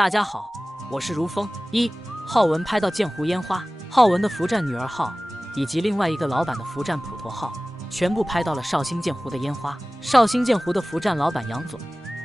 大家好，我是如风。一浩文拍到剑湖烟花，浩文的伏战女儿号以及另外一个老板的伏战普陀号，全部拍到了绍兴剑湖的烟花。绍兴剑湖的伏战老板杨总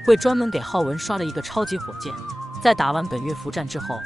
会专门给浩文刷了一个超级火箭。在打完本月伏战之后，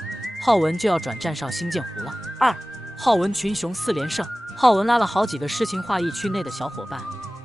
浩文就要转战绍兴剑湖了。二浩文群雄四连胜，浩文拉了好几个诗情画意区内的小伙伴，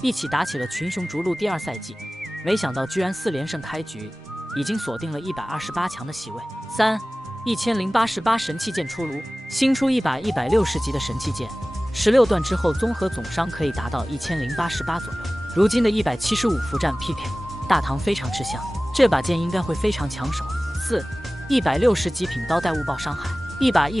一起打起了群雄逐鹿第二赛季，没想到居然四连胜开局。已经锁定了一百二十八强的席位。三，一千零八十八神器剑出炉，新出一把一百六十级的神器剑，十六段之后综合总伤可以达到一千零八十八左右。如今的一百七十五伏战 PK，大唐非常吃香，这把剑应该会非常抢手。四，一百六十极品刀带物爆伤害，一把一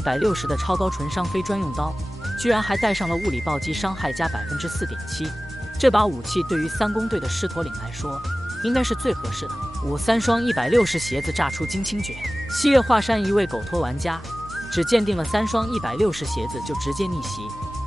百六十的超高纯伤非专用刀，居然还带上了物理暴击，伤害加百分之四点七。这把武器对于三公队的狮驼岭来说，应该是最合适的。五三双一百六十鞋子炸出金青诀，西岳华山一位狗托玩家只鉴定了三双一百六十鞋子就直接逆袭，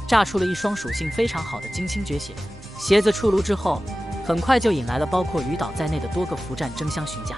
炸出了一双属性非常好的金青诀鞋。鞋子出炉之后，很快就引来了包括鱼岛在内的多个服战争相询价。